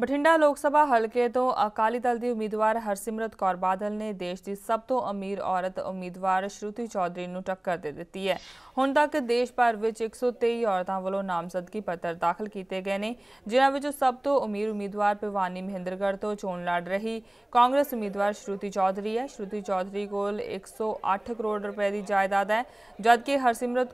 ਬਠਿੰਡਾ ਲੋਕ ਸਭਾ ਹਲਕੇ ਤੋਂ ਅਕਾਲੀ ਦਲ ਦੀ ਉਮੀਦਵਾਰ ਹਰਸਿਮਰਤ ਕੌਰ ਬਾਦਲ ਨੇ ਦੇਸ਼ ਦੀ ਸਭ ਤੋਂ ਅਮੀਰ ਔਰਤ ਉਮੀਦਵਾਰ ਸ਼ਰੂਤੀ ਚੌਧਰੀ ਨੂੰ ਟੱਕਰ ਦੇ ਦਿੱਤੀ ਹੈ। ਹੁਣ ਤੱਕ ਦੇਸ਼ ਭਰ ਵਿੱਚ 123 ਔਰਤਾਂ ਵੱਲੋਂ ਨਾਮਜ਼ਦਗੀ ਪੱਤਰ ਦਾਖਲ ਕੀਤੇ ਗਏ ਨੇ, ਜਿਨ੍ਹਾਂ ਵਿੱਚੋਂ ਸਭ ਤੋਂ ਅਮੀਰ ਉਮੀਦਵਾਰ ਭਿਵਾਨੀ ਮਹਿੰਦਰਗੜ੍ਹ ਤੋਂ ਚੋਣ ਲੜ ਰਹੀ ਕਾਂਗਰਸ ਉਮੀਦਵਾਰ ਸ਼ਰੂਤੀ ਚੌਧਰੀ ਹੈ। ਸ਼ਰੂਤੀ ਚੌਧਰੀ ਕੋਲ 108 ਕਰੋੜ ਰੁਪਏ ਦੀ ਜਾਇਦਾਦ ਹੈ, ਜਦਕਿ ਹਰਸਿਮਰਤ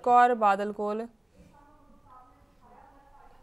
ਕੌਰ ਬਾਦਲ ਕੋਲ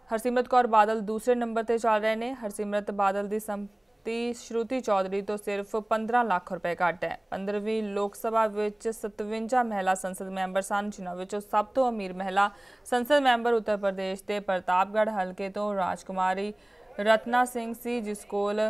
ਹਰਸਿਮਰਤ ਕੌਰ ਬਾਦਲ ਦੂਸਰੇ ਨੰਬਰ ਤੇ ਚੱਲ ਰਹੇ ਨੇ। ਹਰਸਿਮਰਤ ਬਾਦਲ ਦੀ ਸੰਪਤੀ ਸ਼ਰੂਤੀ ਚੌਧਰੀ ਤੋਂ ਸਿਰਫ 15 ਲੱਖ ਰੁਪਏ ਘੱਟ ਹੈ। 15ਵੀਂ ਲੋਕ ਸਭਾ ਵਿੱਚ 57 ਮਹਿਲਾ ਸੰਸਦ ਮੈਂਬਰ ਸਨ, ਜਿਨ੍ਹਾਂ ਵਿੱਚੋਂ ਸਭ ਤੋਂ ਅਮੀਰ ਮਹਿਲਾ ਸੰਸਦ ਮੈਂਬਰ ਉੱਤਰ ਪ੍ਰਦੇਸ਼ ਦੇ ਪ੍ਰਤਾਪਗੜ੍ਹ ਹਲਕੇ ਤੋਂ ਰਾਜਕੁਮਾਰੀ ਰਤਨਾ ਸਿੰਘ ਸੀ, ਜਿਸ ਕੋਲ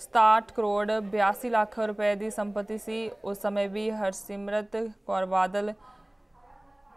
67 ਕਰੋੜ 82 ਲੱਖ ਰੁਪਏ ਦੀ ਸੰਪਤੀ ਸੀ। ਉਸ ਸਮੇਂ ਵੀ ਹਰਸਿਮਰਤ ਕੌਰ ਬਾਦਲ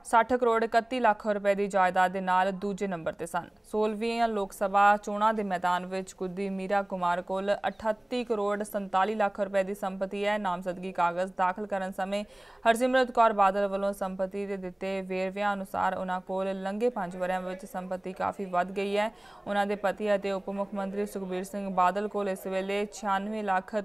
60 ਕਰੋੜ 31 ਲੱਖ ਰੁਪਏ ਦੀ ਜਾਇਦਾਦ ਦੇ ਨਾਲ ਦੂਜੇ ਨੰਬਰ ਤੇ ਸਨ। 16ਵੀਂ ਲੋਕ ਸਭਾ ਚੋਣਾਂ ਦੇ ਮੈਦਾਨ ਵਿੱਚ ਕੁੱਦੀ ਮੀਰਾ ਕੁਮਾਰ ਕੋਲ 38 ਕਰੋੜ 47 ਲੱਖ ਰੁਪਏ ਦੀ ਸੰਪਤੀ ਹੈ। ਨਾਮਜ਼ਦਗੀ ਕਾਗਜ਼ ਦਾਖਲ ਕਰਨ ਸਮੇਂ ਹਰਸਿਮਰਤ ਕੌਰ ਬਾਦਲ ਵੱਲੋਂ ਸੰਪਤੀ ਦੇ ਦਿੱਤੇ ਵੇਰਵਿਆਂ ਅਨੁਸਾਰ ਉਹਨਾਂ ਕੋਲ ਲੰਘੇ 5 ਵਰਿਆਂ ਵਿੱਚ ਸੰਪਤੀ ਕਾਫੀ ਵੱਧ ਗਈ ਹੈ। ਉਹਨਾਂ ਦੇ ਪਤੀ ਅਤੇ ਉਪ ਮੁੱਖ ਮੰਤਰੀ ਸੁਖਬੀਰ ਸਿੰਘ ਬਾਦਲ ਕੋਲ ਇਸ ਵੇਲੇ 96 ਲੱਖ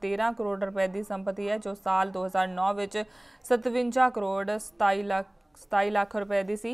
13 ਕਰੋੜ ਰੁਪਏ ਦੀ ਸੰਪਤੀ ਹੈ, ਜੋ ਸਾਲ 2009 ਵਿੱਚ 57 ਕਰੋੜ 27 ਲੱਖ 27 ਲੱਖ ਰੁਪਏ ਦੀ ਸੀ।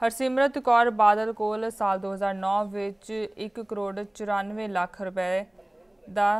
ਹਰਸਿਮਰਤ ਕੌਰ ਬਾਦਲ ਕੋਲ ਸਾਲ 2009 ਵਿੱਚ 1 ਕਰੋੜ 94 ਲੱਖ ਰੁਪਏ ਦਾ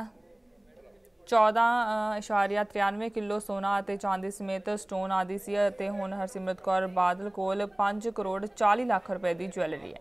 14.93 ਕਿਲੋ ਸੋਨਾ ਅਤੇ ਚਾਂਦੀ ਸਮੇਤ ਸਟੋਨ ਆਦਿ ਸੀ ਅਤੇ ਹੁਣ ਹਰਸਿਮਰਤ ਕੌਰ ਬਾਦਲ ਕੋਲ 5 ਕਰੋੜ 40 ਲੱਖ ਰੁਪਏ ਦੀ ਜੁਐਲਰੀ ਹੈ।